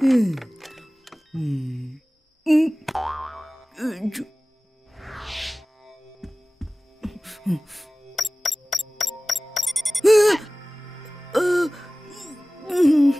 嗯嗯嗯嗯，这嗯呃呃嗯。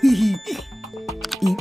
嘿嘿，嗯，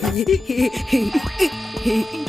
嘿嘿嘿嘿嘿嘿，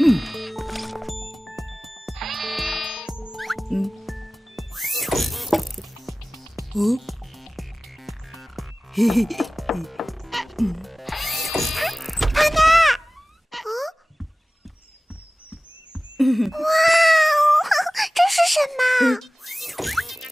嗯，嗯，哦，嘿嘿嘿，嗯，安娜，哦，哇哦，这是什么？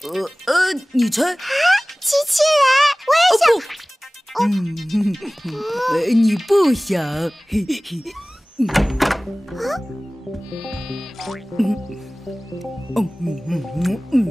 呃呃，你猜？啊，机器人，我也想。嗯，呃，你不想？嘿嘿，嗯，啊，嗯，嗯嗯嗯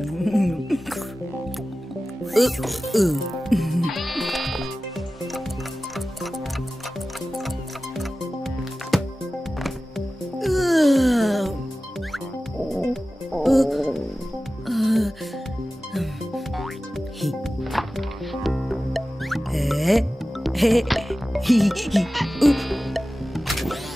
嗯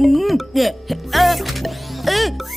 嗯，呃呃，嗯。呃，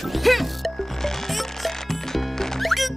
呃，呃，嘿，哎，嘿，嘿嘿，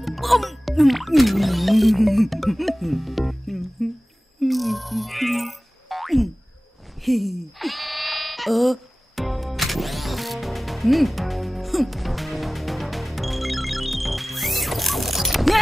嗯，嗯，呃，呃，哼，嗯嗯嗯嗯，嘿，呃，嗯，哼。啊！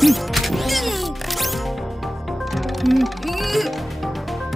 嗯嗯嗯，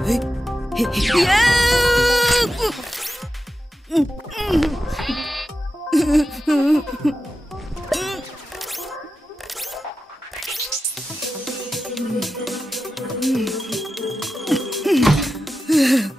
嘿嘿嘿呀！Ugh.